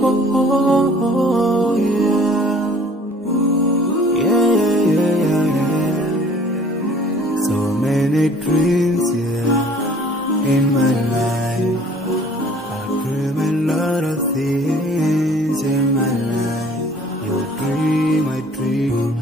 So many dreams, yeah, in my life. I dream a lot of things in my life. You dream, I dream.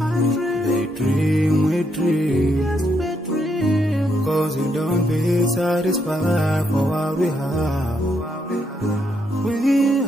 They dream, we dream. Cause we don't be satisfied for what we have. We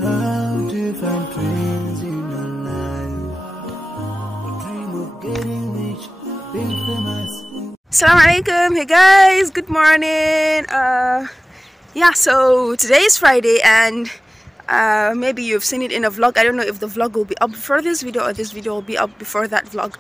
have different dreams in our life. Dream of getting rich, being famous. Assalamu alaikum hey guys. Good morning. Uh yeah so today is friday and uh maybe you've seen it in a vlog. I don't know if the vlog will be up before this video or this video will be up before that vlog.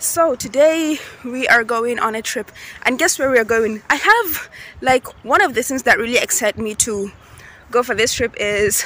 So today we are going on a trip. And guess where we are going? I have like one of the things that really excite me to go for this trip is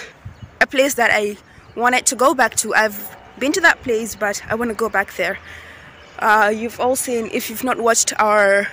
a place that i wanted to go back to. I've been to that place but i want to go back there. Uh, you've all seen if you've not watched our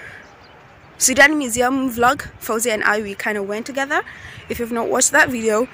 Sudan Museum vlog Fauzi and I we kind of went together. If you've not watched that video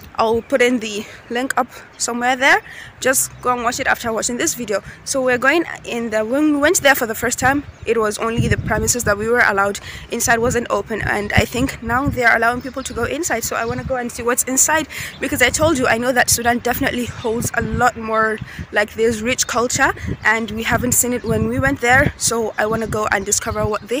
I'll put in the link up somewhere there. Just go and watch it after watching this video. So we're going in the when we went there for the first time. It was only the premises that we were allowed. Inside wasn't open and I think now they're allowing people to go inside. So I want to go and see what's inside because I told you I know that Sudan definitely holds a lot more like this rich culture and we haven't seen it when we went there. So I want to go and discover what they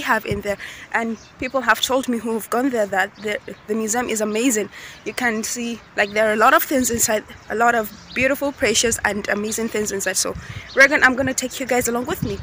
have in there. And people have told me who've gone there that the, the museum is amazing. You can see like there are a lot of things inside a lot of beautiful precious and amazing things inside so we're i'm gonna take you guys along with me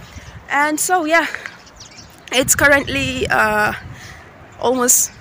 and so yeah it's currently uh almost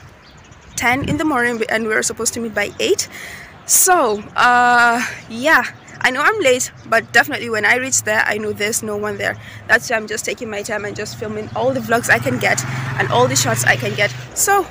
10 in the morning and we are supposed to meet by 8 so uh yeah I know I'm late, but definitely when I reach there, I know there's no one there. That's why I'm just taking my time and just filming all the vlogs I can get and all the shots I can get. So,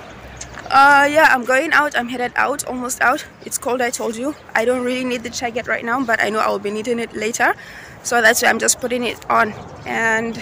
uh, yeah, I'm going out. I'm headed out, almost out. It's cold, I told you. I don't really need the jacket right now, but I know I will be needing it later. So that's why I'm just putting it on. And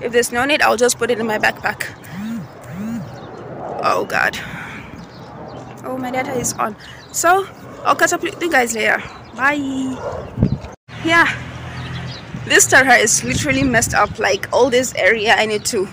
if there's no need, I'll just put it in my backpack. Oh, God. Oh, my data is on. So, I'll catch up with you guys later. Bye. Yeah, this Tarha is literally messed up. Like all this area, I need to,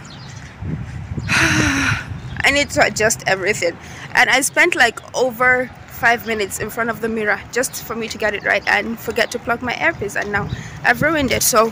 I need to adjust everything. And I spent like over five minutes in front of the mirror just for me to get it right and forget to plug my earpiece. And now I've ruined it. So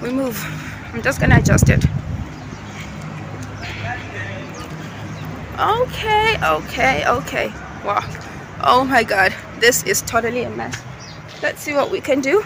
we move. I'm just gonna adjust it. Okay, okay, okay. Wow. Oh my god, this is totally a mess. Let's see what we can do.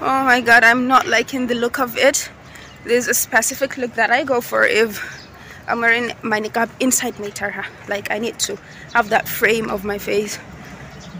Oh my god, I'm not liking the look of it. There's a specific look that I go for if I'm wearing my niqab inside my tarha. Like I need to have that frame of my face.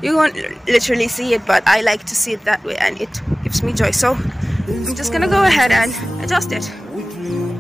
You won't literally see it, but I like to see it that way and it gives me joy. So I'm just gonna go ahead and adjust it.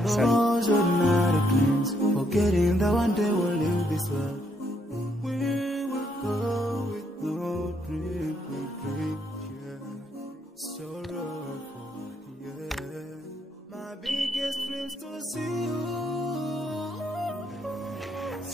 So- yeah. My biggest dreams to see you.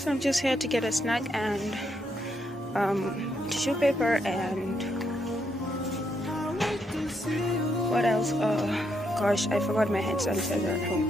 So I'm just here to get a snack and um, tissue paper and what else? Oh gosh, I forgot my hand sanitizer at home.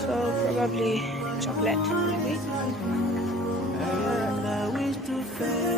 So probably chocolate, maybe.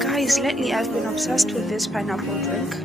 Guys, lately I've been obsessed with this pineapple drink.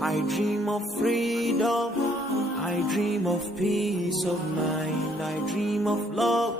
I dream of freedom. I dream of peace of mind. I dream of love.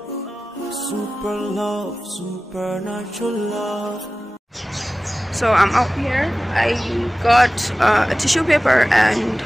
Super love, supernatural love. So I'm out here. I got uh, a tissue paper and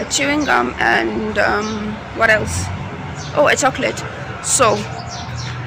a chewing gum and um, what else? Oh, a chocolate. So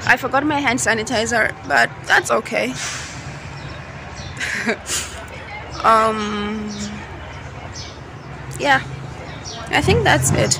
I forgot my hand sanitizer, but that's okay. um, yeah, I think that's it.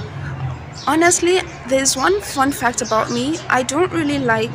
Honestly, there's one fun fact about me. I don't really like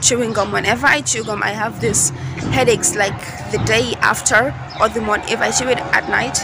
chewing gum. Whenever I chew gum, I have this headaches like the day after or the morning. If I chew it at night,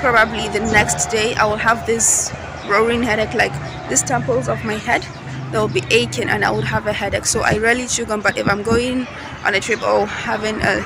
probably the next day I will have this roaring headache like these temples of my head they'll be aching and I would have a headache. So I rarely chew gum. But if I'm going on a trip or having a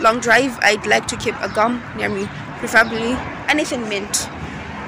long drive, I'd like to keep a gum near me, preferably anything mint.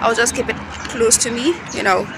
I'll just keep it close to me, you know,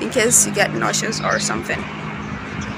in case you get nauseous or something.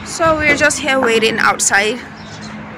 So we're just here waiting outside.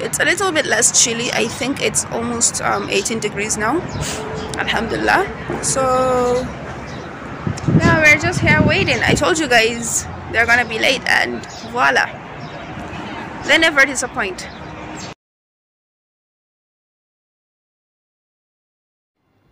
It's a little bit less chilly. I think it's almost um, 18 degrees now. Alhamdulillah. So yeah, we're just here waiting. I told you guys they're gonna be late and voila. They never disappoint.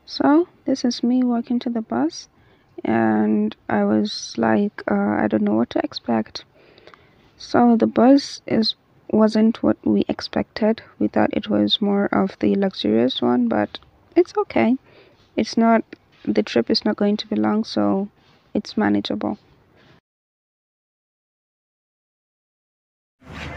So this is me walking to the bus and I was like uh, I don't know what to expect. So the bus is wasn't what we expected. We thought it was more of the luxurious one, but it's okay. It's not the trip is not going to be long, so it's manageable.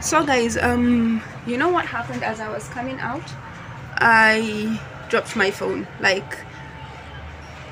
So guys, um you know what happened as I was coming out? I dropped my phone. Like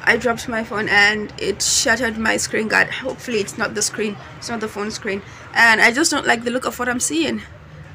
I dropped my phone and it shattered my screen guard. Hopefully it's not the screen, it's not the phone screen. And I just don't like the look of what I'm seeing.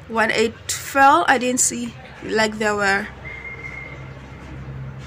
When it fell, I didn't see like there were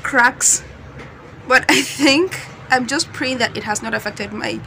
cracks. But I think I'm just praying that it has not affected my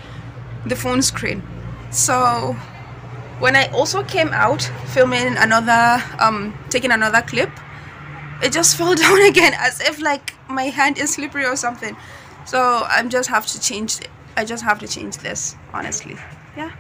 the phone screen. So when I also came out filming another um taking another clip, it just fell down again as if like my hand is slippery or something so i'm just have to change i just have to change this honestly. Yeah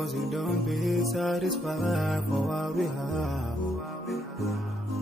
Cause you don't be satisfied for what we have.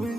We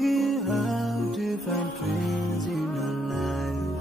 have different dreams in our life.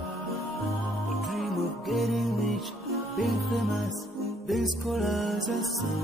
We dream of getting rich, being famous, being scholars and so.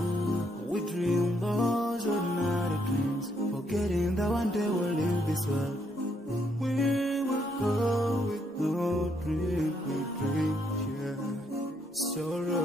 We dream those ordinary dreams, forgetting that one day we'll leave this world. We will go with no dream, we dream, yeah. Sorrowful,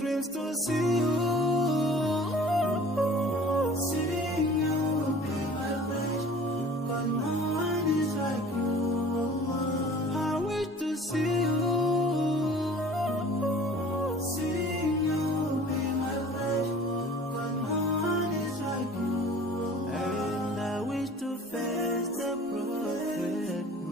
dreams to see you.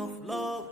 Of love,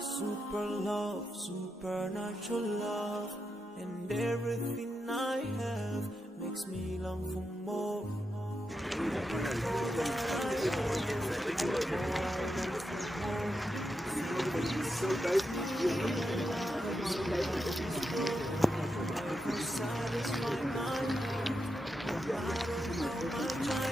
super love, supernatural love, and everything I have makes me long for more.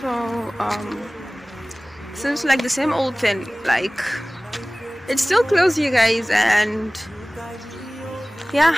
so um seems like the same old thing. Like it's still closed you guys and yeah.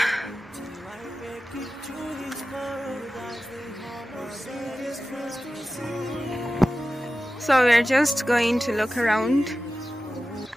So we're just going to look around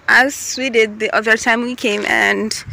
as we did the other time we came and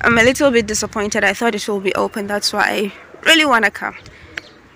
I'm a little bit disappointed. I thought it will be open that's why I really want to come.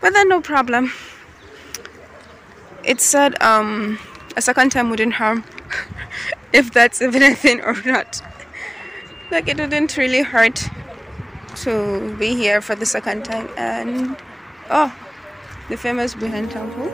But then no problem. It said um a second time wouldn't harm if that's even a thing or not. Like it wouldn't really hurt to be here for the second time. And oh the famous Buhen temple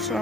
so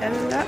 Ella.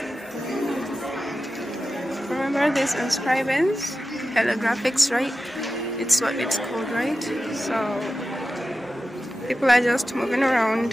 Remember this inscribings? Holographics, right? It's what it's called, right? So people are just moving around.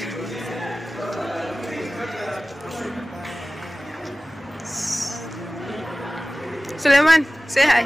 Suleiman, say hi.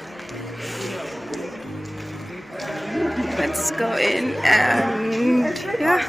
Let's go in and yeah.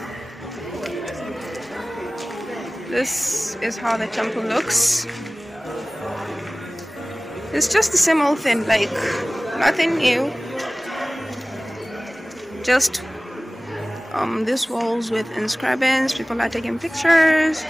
This is how the temple looks. It's just the same old thing, like nothing new. Just um these walls with inscriptions, people are taking pictures.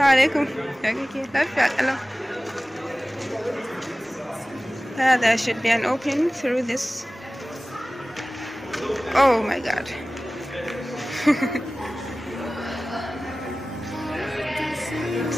alaikum. Uh, there should be an opening through this. Oh my god.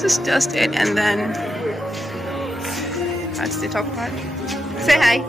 this is just it and then that's the top part. Say hi.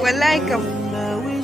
Welcome. Um,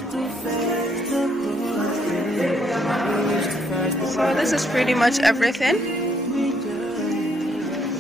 so this is pretty much everything.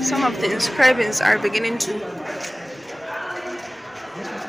Some of the inscriptions are beginning to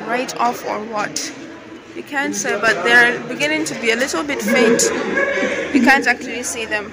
write off or what. You can't say, but they're beginning to be a little bit faint. You can't actually see them,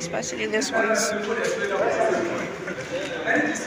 especially this ones.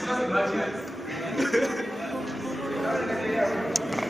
Oh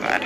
God.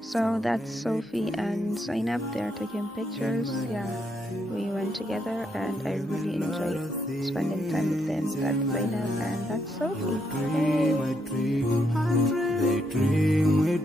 So that's Sophie and Zainab. They are taking pictures. Yeah, we went together and I really enjoyed spending time with them. That's Zainab and that's Sophie.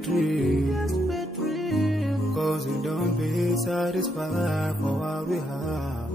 Hey. Cause we don't be satisfied for what we have.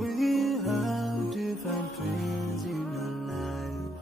We have different dreams in our life.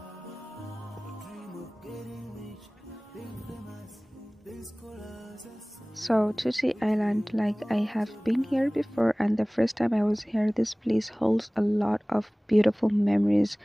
So Tuti Island, like I have been here before and the first time I was here, this place holds a lot of beautiful memories.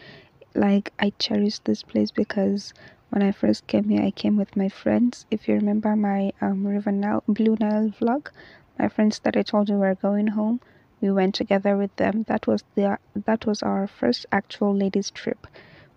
Like I cherish this place because when I first came here, I came with my friends. If you remember my um, River Nile, Blue Nile vlog, my friends that I told you were going home, we went together with them. That was the that was our first actual ladies trip.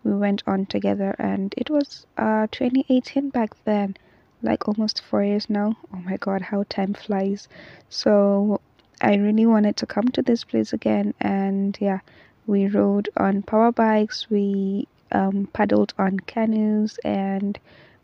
We went on together and it was uh 2018 back then like almost four years now. Oh my god, how time flies. So I really wanted to come to this place again and yeah, we rode on power bikes, we um, paddled on canoes and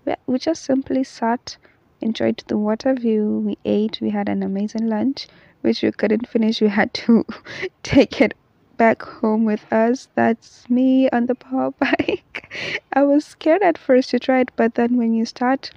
we, we just simply sat, enjoyed the water view, we ate, we had an amazing lunch which we couldn't finish, we had to take it back home with us. That's me on the power bike. I was scared at first to try it, but then when you start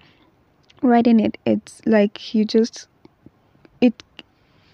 riding it it's like you just it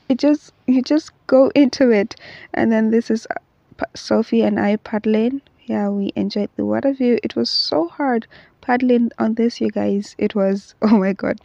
it just you just go into it and then this is uh, sophie and i paddling yeah we enjoyed the water view. It was so hard paddling on this you guys. It was oh my god.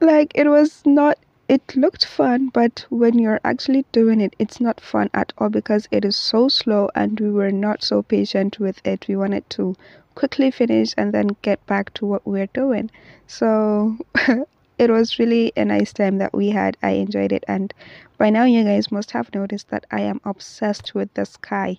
Like it was not it looked fun but when you're actually doing it it's not fun at all because it is so slow and we were not so patient with it. We wanted to quickly finish and then get back to what we're doing. So it was really a nice time that we had. I enjoyed it. And by now you guys must have noticed that i am obsessed with the sky.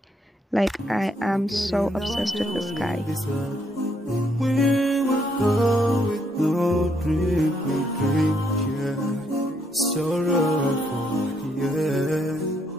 Like i am so obsessed with the sky.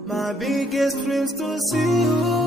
My biggest to see you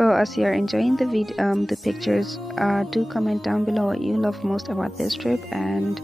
so as you're enjoying the video um, the pictures uh, do comment down below what you love most about this trip. And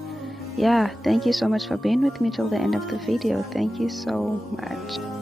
yeah thank you so much for being with me till the end of the video. Thank you so much